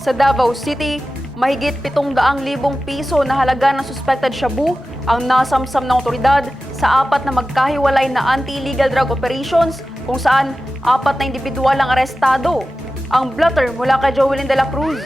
Sa Davao City, mahigit 700,000 piso na halaga ng suspected shabu ang nasamsam ng otoridad sa apat na magkahiwalay na anti-illegal drug operations kung saan apat na individual ang arestado. Ang blotter mula kay Joelyn de la Cruz.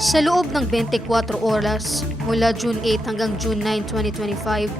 Sa loob ng 24 oras mula June 8 hanggang June 9, 2025,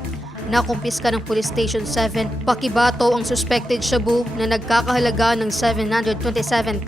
nakumpiska ng Police Station 7 Pakibato ang suspected shabu na nagkakahalaga ng 727,600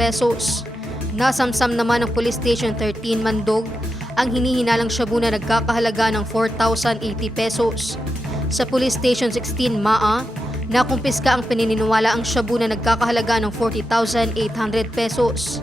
pesos. Nasamsam naman ng Police Station 13 Mandog ang hinihinalang shabu na nagkakahalaga ng 4,080 pesos. Sa Police Station 16 Maa, nakumpiska ang pininiwala ang shabu na nagkakahalaga ng 40,800 pesos.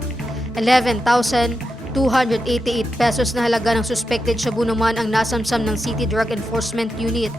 11,288 pesos na halaga ng suspected shabu naman ang nasamsam ng City Drug Enforcement Unit.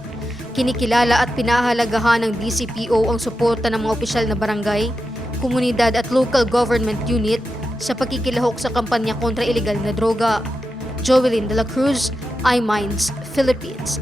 Kinikilala at pinahalagahan ng DCPO ang suporta ng mga opisyal na barangay, komunidad at local government unit sa pagkikilahok sa kampanya kontra illegal na droga. Jovelyn de la Cruz, iMinds, Philippines.